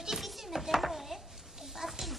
es difícil meterlo, ¿eh? Es fácil.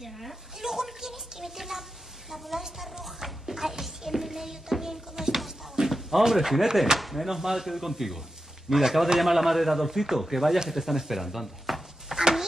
Ya. Y luego no tienes que meter la, la bola esta roja. Ahí sí, en el medio también, como esta hasta abajo. Hombre, Finete, menos mal que voy contigo. Mira, acabas de llamar a la madre de Adolfito. Que vayas, que te están esperando, anda. ¿A mí?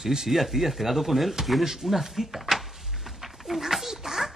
Sí, sí, a ti, has quedado con él. Tienes una cita. ¿Una cita?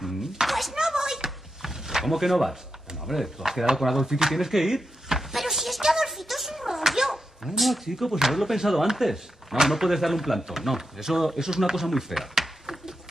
Mm, Pues no voy. ¿Cómo que no vas? Bueno, hombre, tú has quedado con Adolfito y tienes que ir. Pero si es que Adolfito es un rollo. Bueno, chico, pues haberlo pensado antes. No, no puedes darle un plantón, no. Eso, eso es una cosa muy fea.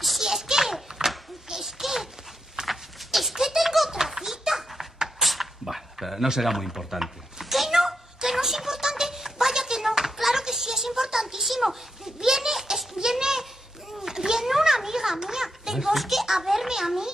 Si es que... Es que... Es que tengo otra cita. Pero no será muy importante. ¿Que no? ¿Que no es importante? Vaya que no. Claro que sí es importantísimo. Viene... Es, viene... mm, Viene una amiga mía del ¿Ah, sí? bosque a verme a mí.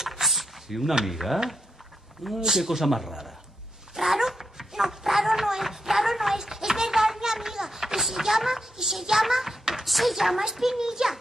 ¿Sí, una amiga? Ay, qué cosa más rara. ¿Raro? No, raro no es. Raro no es. Es verdad, es mi amiga. Y se llama... Y se llama... Se llama Espinilla.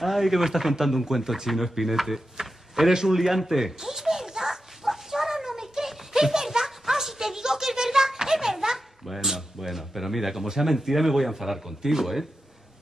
Ay, que me estás contando un cuento chino, Espinete. Eres un liante. Es verdad. Pues ahora no me cree. Es verdad. Ah, si te digo que es verdad, es verdad. Bueno, bueno, pero mira, como sea mentira, me voy a enfadar contigo, ¿eh?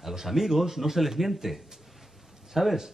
A los amigos no se les miente. ¿Sabes?